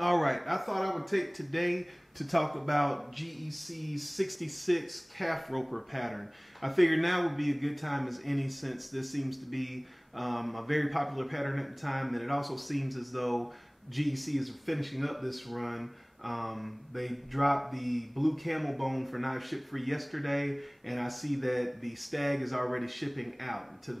All right, I thought I would take today to talk about GEC's 66 calf roper pattern. I figured now would be a good time as any since this seems to be um, a very popular pattern at the time and it also seems as though GEC is finishing up this run. Um, they dropped the blue camel bone for Knives Ship Free yesterday and I see that the stag is already shipping out. To the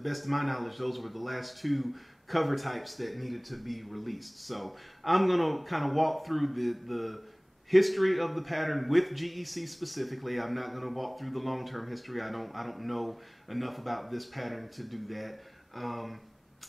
best of my knowledge, those were the last two cover types that needed to be released. So I'm going to kind of walk through the, the history of the pattern with GEC specifically. I'm not going to walk through the long-term history. I don't I don't know enough about this pattern to do that. Um,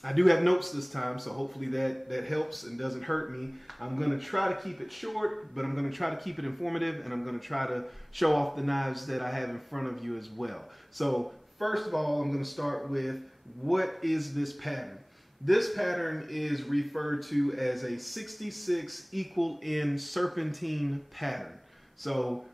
I do have notes this time, so hopefully that, that helps and doesn't hurt me. I'm going to try to keep it short, but I'm going to try to keep it informative, and I'm going to try to show off the knives that I have in front of you as well. So first of all, I'm going to start with what is this pattern? This pattern is referred to as a 66 equal end serpentine pattern. So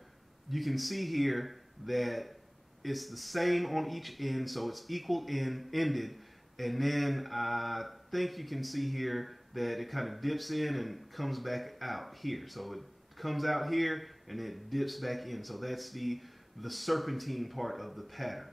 you can see here that it's the same on each end, so it's equal end ended. And then I think you can see here that it kind of dips in and comes back out here. So it comes out here and it dips back in. So that's the the serpentine part of the pattern.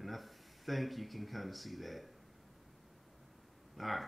And I think you can kind of see that. All right.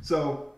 So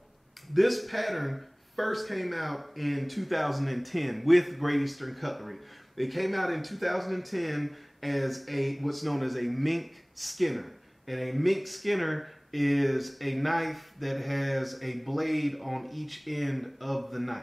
this pattern first came out in 2010 with Great Eastern Cutlery. It came out in 2010 as a what's known as a mink skinner. And a mink skinner is a knife that has a blade on each end of the knife.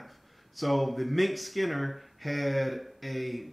So the mink skinner had a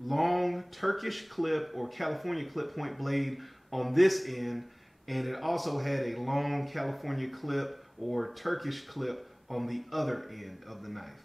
long Turkish clip or California clip point blade on this end and it also had a long California clip or Turkish clip on the other end of the knife.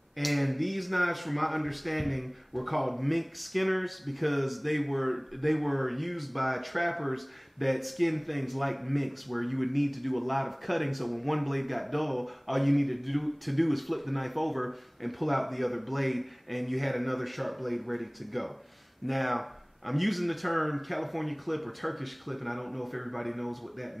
And these knives, from my understanding, were called mink skinners because they were they were used by trappers that skin things like minks, where you would need to do a lot of cutting. So when one blade got dull, all you needed to do, to do is flip the knife over and pull out the other blade, and you had another sharp blade ready to go. Now, I'm using the term California clip or Turkish clip, and I don't know if everybody knows what that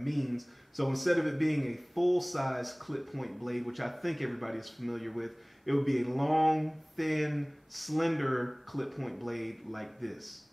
means. So instead of it being a full-size clip point blade, which I think everybody is familiar with, it would be a long, thin, slender clip point blade like this.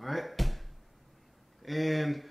All right. And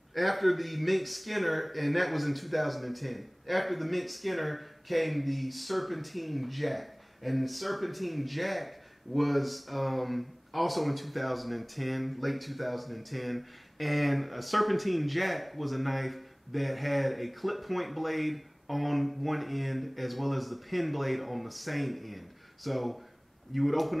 after the Mink Skinner, and that was in 2010, after the Mink Skinner came the Serpentine Jack. And the Serpentine Jack was um, also in 2010, late 2010. And a Serpentine Jack was a knife that had a clip point blade on one end as well as the pin blade on the same end. So you would open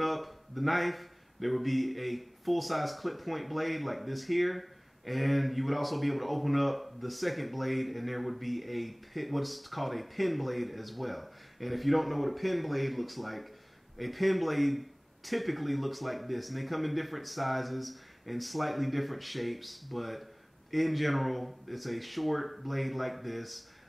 up the knife, there would be a full-size clip point blade like this here, and you would also be able to open up the second blade and there would be a what's called a pin blade as well. And if you don't know what a pin blade looks like, a pin blade typically looks like this. And they come in different sizes and slightly different shapes, but in general, it's a short blade like this,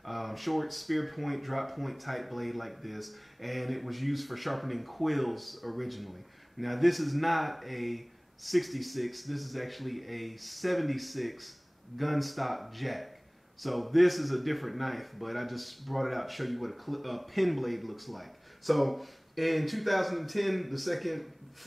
um, short spear point, drop point type blade like this, and it was used for sharpening quills originally. Now this is not a 66, this is actually a 76 gun stock jack. So this is a different knife, but I just brought it out to show you what a, a pin blade looks like. So in 2010, the second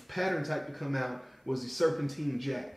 pattern type to come out was the Serpentine Jack.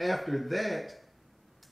After that,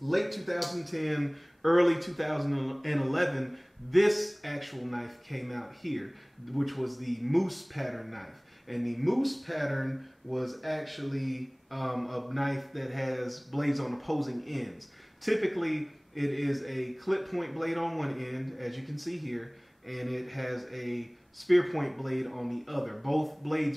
late 2010, early 2011, this actual knife came out here, which was the Moose pattern knife. And the Moose pattern was actually um, a knife that has blades on opposing ends. Typically, it is a clip point blade on one end, as you can see here, and it has a spear point blade on the other, both blades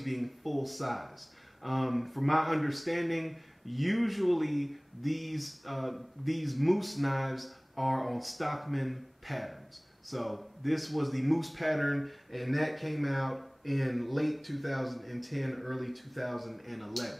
being full size. Um, from my understanding, usually these uh, these moose knives are on Stockman patterns. So this was the moose pattern, and that came out in late 2010, early 2011.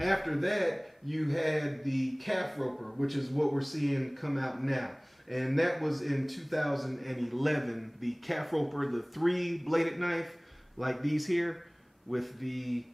After that, you had the calf roper, which is what we're seeing come out now and that was in 2011. The calf roper, the three bladed knife, like these here, with the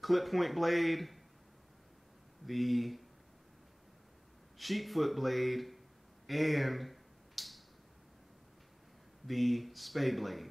clip point blade, the sheepfoot blade, and the spay blade.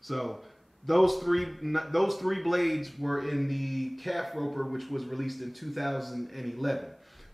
So those three those three blades were in the calf roper, which was released in 2011.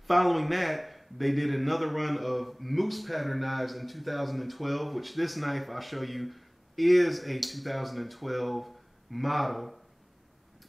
Following that, they did another run of moose pattern knives in 2012, which this knife I'll show you is a 2012 model.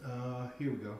Uh, here we go.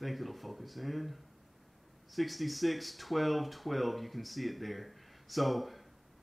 I think it'll focus in. 66 12 12. You can see it there. So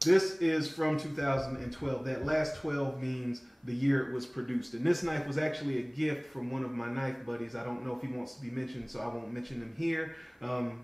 this is from 2012. That last 12 means the year it was produced. And this knife was actually a gift from one of my knife buddies. I don't know if he wants to be mentioned, so I won't mention him here. Um,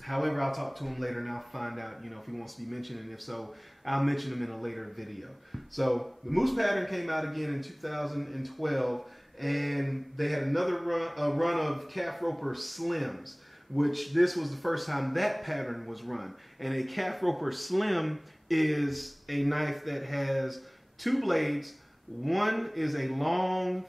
however, I'll talk to him later and I'll find out, you know, if he wants to be mentioned. And if so, I'll mention him in a later video. So the Moose pattern came out again in 2012, and they had another run, a run of calf roper slims which this was the first time that pattern was run. And a calf roper slim is a knife that has two blades. One is a long,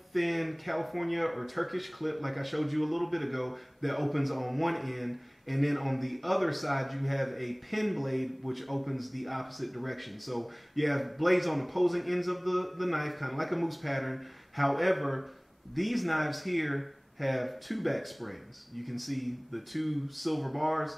thin California or Turkish clip, like I showed you a little bit ago, that opens on one end. And then on the other side, you have a pin blade, which opens the opposite direction. So you have blades on opposing ends of the, the knife, kind of like a moose pattern. However, these knives here have two back springs. You can see the two silver bars.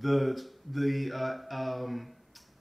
The the uh, um,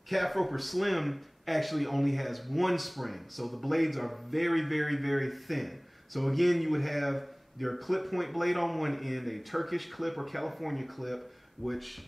calf roper slim actually only has one spring, so the blades are very very very thin. So again, you would have your clip point blade on one end, a Turkish clip or California clip, which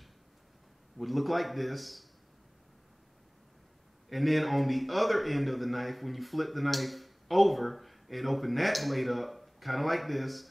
would look like this. And then on the other end of the knife, when you flip the knife over and open that blade up, kind of like this,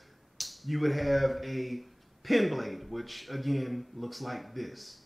you would have a pin blade, which again looks like this.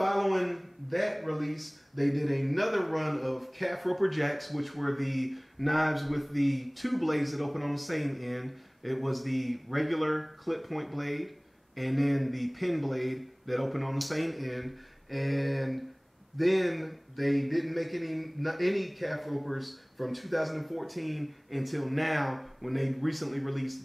Following that release, they did another run of calf roper jacks, which were the knives with the two blades that open on the same end. It was the regular clip point blade and then the pin blade that open on the same end. And then they didn't make any any calf ropers from 2014 until now when they recently released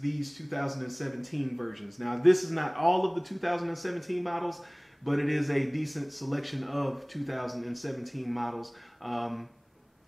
these 2017 versions. Now this is not all of the 2017 models, but it is a decent selection of 2017 models. Um,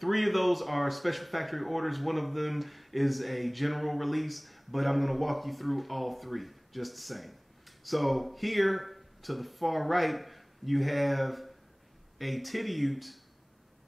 three of those are special factory orders. One of them is a general release, but I'm going to walk you through all three just the same. So here to the far right, you have a Tidioute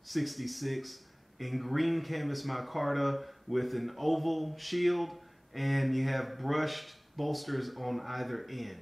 66 in green canvas micarta with an oval shield and you have brushed bolsters on either end.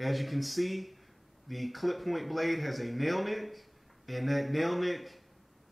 As you can see, the clip point blade has a nail nick and that nail nick,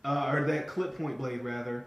uh, or that clip point blade rather,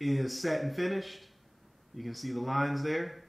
is satin finished. You can see the lines there.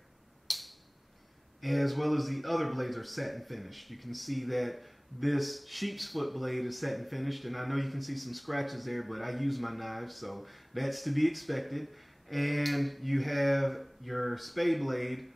As well as the other blades are satin finished. You can see that this sheep's foot blade is satin finished, and I know you can see some scratches there, but I use my knives, so that's to be expected. And you have your spay blade,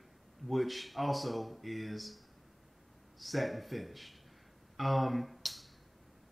which also is satin finished. Um,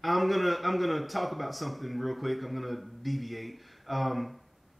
I'm gonna I'm gonna talk about something real quick. I'm gonna deviate. Um,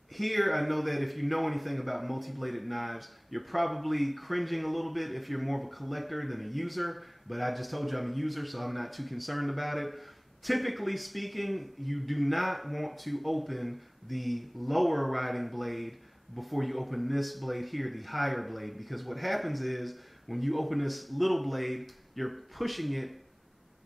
here, I know that if you know anything about multi-bladed knives, you're probably cringing a little bit if you're more of a collector than a user but I just told you I'm a user, so I'm not too concerned about it. Typically speaking, you do not want to open the lower riding blade before you open this blade here, the higher blade, because what happens is when you open this little blade, you're pushing it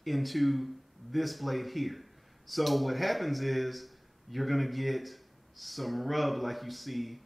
into this blade here. So what happens is you're gonna get some rub like you see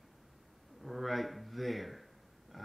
right there.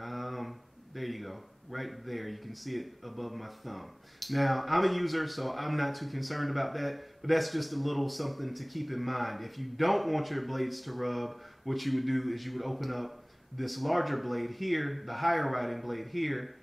Um, there you go right there. You can see it above my thumb. Now, I'm a user, so I'm not too concerned about that, but that's just a little something to keep in mind. If you don't want your blades to rub, what you would do is you would open up this larger blade here, the higher riding blade here,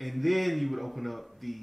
and then you would open up the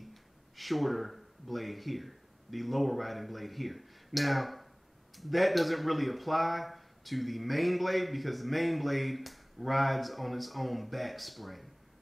shorter blade here, the lower riding blade here. Now, that doesn't really apply to the main blade because the main blade rides on its own back spring.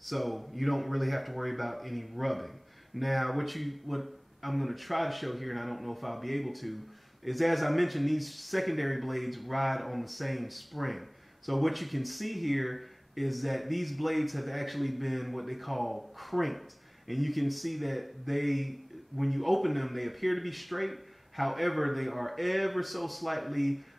So you don't really have to worry about any rubbing. Now, what you what I'm going to try to show here, and I don't know if I'll be able to, is as I mentioned, these secondary blades ride on the same spring. So what you can see here is that these blades have actually been what they call crinked. And you can see that they when you open them, they appear to be straight. However, they are ever so slightly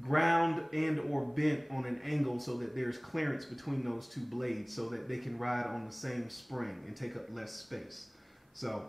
ground and or bent on an angle so that there's clearance between those two blades so that they can ride on the same spring and take up less space. So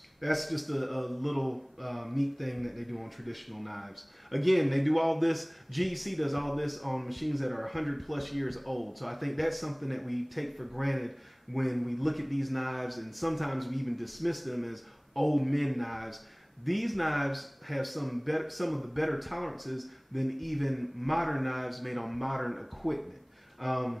that's just a, a little uh, neat thing that they do on traditional knives. Again, they do all this, GEC does all this on machines that are 100 plus years old. So I think that's something that we take for granted when we look at these knives and sometimes we even dismiss them as old men knives. These knives have some better, some of the better tolerances than even modern knives made on modern equipment. Um,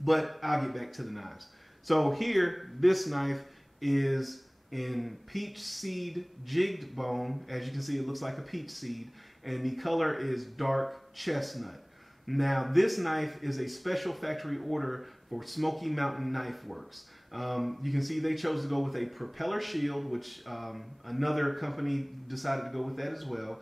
but I'll get back to the knives. So here, this knife is in peach seed jigged bone. As you can see, it looks like a peach seed, and the color is dark chestnut. Now, this knife is a special factory order for Smoky Mountain Knife Works. Um, you can see they chose to go with a propeller shield, which um, another company decided to go with that as well.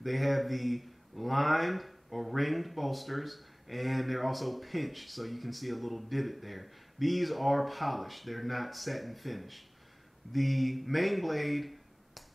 They have the lined or ringed bolsters, and they're also pinched, so you can see a little divot there. These are polished, they're not satin finished. The main blade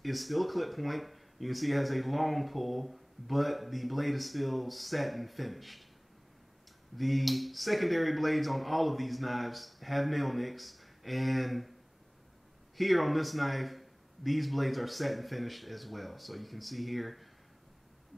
is still a clip point. You can see it has a long pull, but the blade is still satin finished. The secondary blades on all of these knives have nail nicks, and here on this knife, these blades are satin finished as well. So you can see here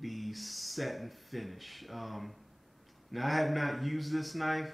the satin finish. Um, now I have not used this knife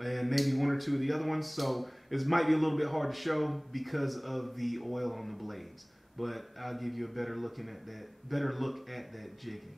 and maybe one or two of the other ones, so it might be a little bit hard to show because of the oil on the blades. But I'll give you a better looking at that, better look at that jigging.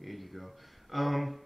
There you go. Um,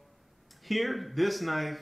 here, this knife,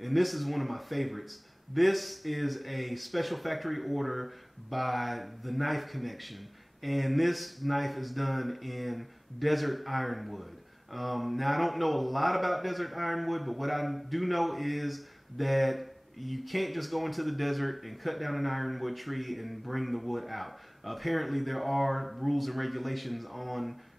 and this is one of my favorites. This is a special factory order by the Knife Connection, and this knife is done in desert ironwood. Um, now, I don't know a lot about desert ironwood, but what I do know is that you can't just go into the desert and cut down an ironwood tree and bring the wood out. Apparently, there are rules and regulations on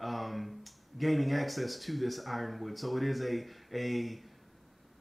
um, gaining access to this ironwood. So it is a a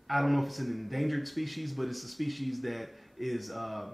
I don't know if it's an endangered species, but it's a species that is uh,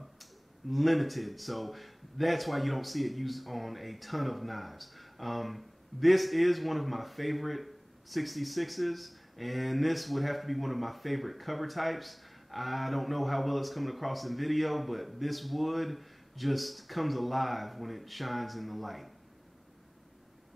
limited. So that's why you don't see it used on a ton of knives. Um, this is one of my favorite 66s, and this would have to be one of my favorite cover types. I don't know how well it's coming across in video, but this wood just comes alive when it shines in the light.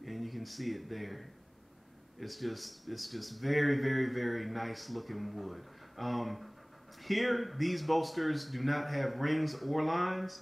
And you can see it there. It's just it's just very very very nice looking wood. Um, here, these bolsters do not have rings or lines.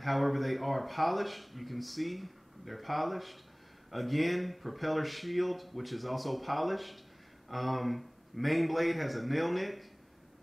However, they are polished. You can see they're polished. Again, propeller shield, which is also polished. Um, main blade has a nail nick.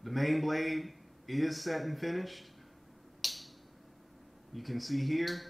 The main blade is satin finished. You can see here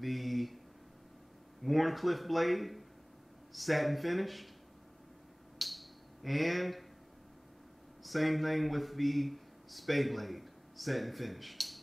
the Wharncliffe blade satin finished. And same thing with the spay blade, satin finished.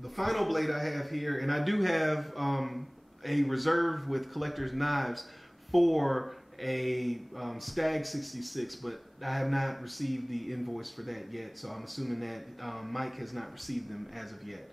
The final blade I have here, and I do have um, a reserve with collector's knives for a um, Stag 66, but I have not received the invoice for that yet, so I'm assuming that um, Mike has not received them as of yet.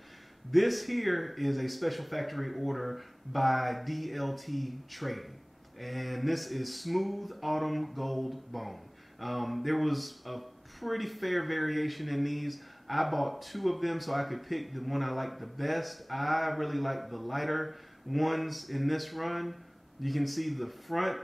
This here is a special factory order by DLT Trading and this is Smooth Autumn Gold Bone. Um, there was a pretty fair variation in these. I bought two of them so I could pick the one I like the best. I really like the lighter ones in this run. You can see the front,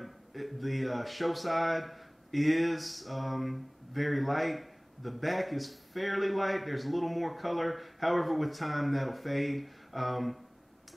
the uh, show side is um, very light. The back is fairly light. There's a little more color. However, with time that'll fade. Um,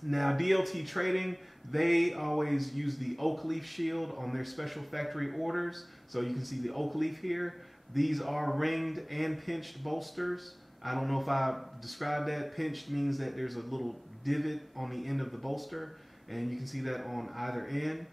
now DLT Trading, they always use the oak leaf shield on their special factory orders. So you can see the oak leaf here. These are ringed and pinched bolsters. I don't know if I described that. Pinched means that there's a little divot on the end of the bolster, and you can see that on either end.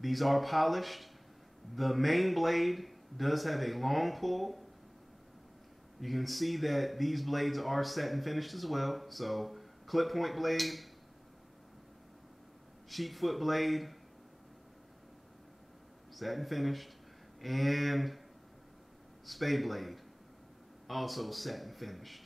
These are polished. The main blade does have a long pull. You can see that these blades are satin finished as well. So clip point blade, sheep foot blade, satin finished, and Spay Blade, also satin finished.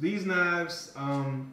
These knives, um,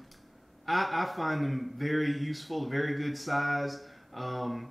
I, I, find them very useful, very good size. Um,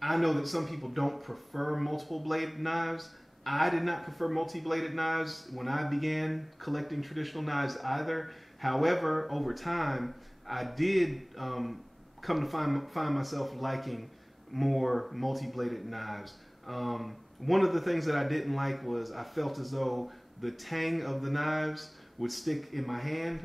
I know that some people don't prefer multiple bladed knives. I did not prefer multi-bladed knives when I began collecting traditional knives either. However, over time, I did um, come to find find myself liking more multi-bladed knives. Um, one of the things that I didn't like was I felt as though the tang of the knives would stick in my hand.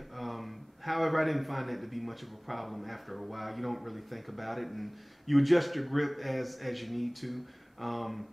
Um, however, I didn't find that to be much of a problem after a while. You don't really think about it, and you adjust your grip as as you need to. Um,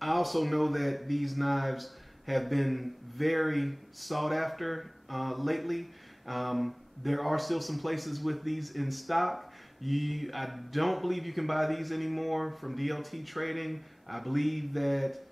I also know that these knives have been very sought after uh, lately. Um, there are still some places with these in stock. You, I don't believe you can buy these anymore from DLT Trading. I believe that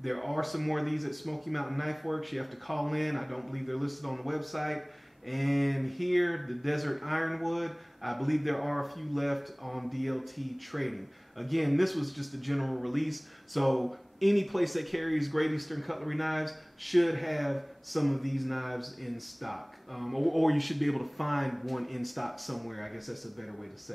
there are some more of these at Smoky Mountain Knife Works. You have to call in. I don't believe they're listed on the website. And here, the Desert Ironwood, I believe there are a few left on DLT Trading. Again, this was just a general release, so any place that carries Great Eastern cutlery knives should have some of these knives in stock. Um, or, or, you should be able to find one in stock somewhere. I guess that's a better way to say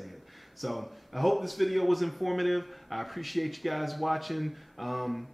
it. So I hope this video was informative. I appreciate you guys watching. Um,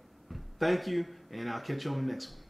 thank you, and I'll catch you on the next one.